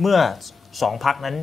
เมื่อสองพักนั้น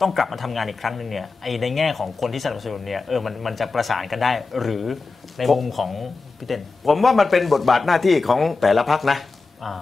ต้องกลับมาทำงานอีกครั้งหนึ่งเนี่ยไอในแง่ของคนที่สนับสนุนเนี่ยเออมันมันจะประสานกันได้หรือในมุมของพี่เต้นผมว่ามันเป็นบทบาทหน้าที่ของแต่ละพักนะอ่า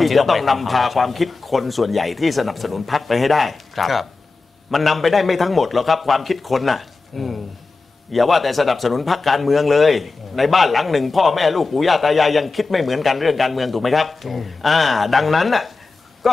ที่จะต้องนำพาความคิดคนส่วนใหญ่ที่สนับสนุนพักไปให้ได้ครับครับมันนำไปได้ไม่ทั้งหมดหรอกครับ ความคิดคนน่ะอืมอย่าว่าแต่สนับสนุนพรรคการเมืองเลย ในบ้านหลังหนึ่งพ่อแม่ลูกปู่ย่าตายายยังคิดไม่เหมือนกันเรื่องการเมืองถูกไหมครับ อ่า ดังนั้นน่ะก็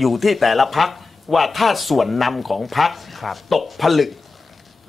อยู่ที่แต่ละพักว่าถ้าส่วนนำของพักครับตกผลึก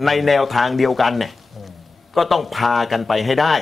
ในแนวทางเดียวกันเนี่ยก็ต้องพากันไปให้ได้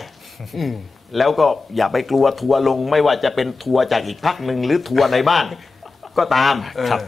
อืมแล้วก็อย่าไปกลัวทัวร์ลงไม่ว่าจะเป็นทัวร์จากอีกพักหนึ่งหรือทัวร์ในบ้าน ก็ตามเออ ครับ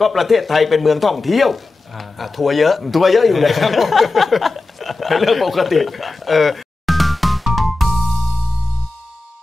ก็ประเทศไทยเป็นเมืองท่องเที่ยวอะทัวร์เยอะ ทัวร์เยอะอยู่แล้วเป็นเรื่องปกติเออ